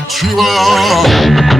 Nigeria.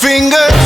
finger.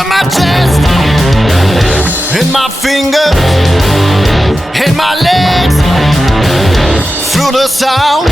From my chest. In my fingers, in my legs, through the sound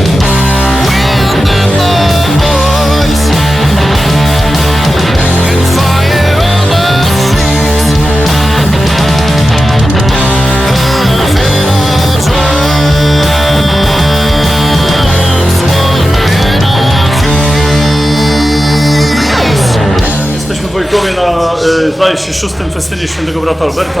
Wojkowie na, e, zdaje się, szóstym festynie Świętego Brata Alberta.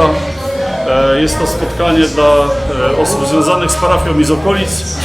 E, Jest to spotkanie dla e, osób związanych z parafią i z okolic.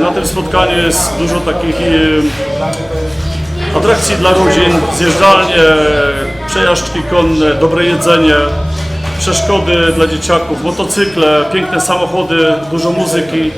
Na tym spotkaniu jest dużo takich atrakcji dla rodzin, zjeżdżalnie, przejażdżki konne, dobre jedzenie, przeszkody dla dzieciaków, motocykle, piękne samochody, dużo muzyki,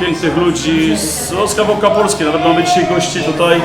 pięknych ludzi z no, kawałka Polski. Nawet mamy dzisiaj gości tutaj.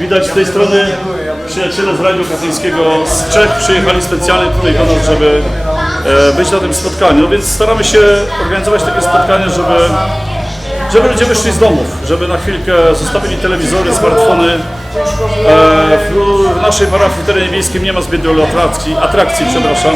Widać z tej strony przyjaciele z Radio Katyńskiego z Czech przyjechali specjalnie tutaj do nas, żeby e, być na tym spotkaniu. No więc staramy się organizować takie spotkanie, żeby żeby ludzie wyszli z domów, żeby na chwilkę zostawili telewizory, smartfony. E, w, w naszej parafii w terenie wiejskim nie ma zbyt wielu atrakcji, atrakcji przepraszam,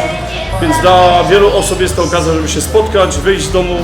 więc dla wielu osób jest to okazja, żeby się spotkać, wyjść z domu,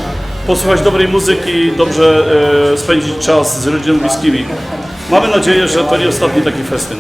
posłuchać dobrej muzyki, dobrze e, spędzić czas z rodziną bliskimi. Mamy nadzieję, że to nie ostatni taki festyn.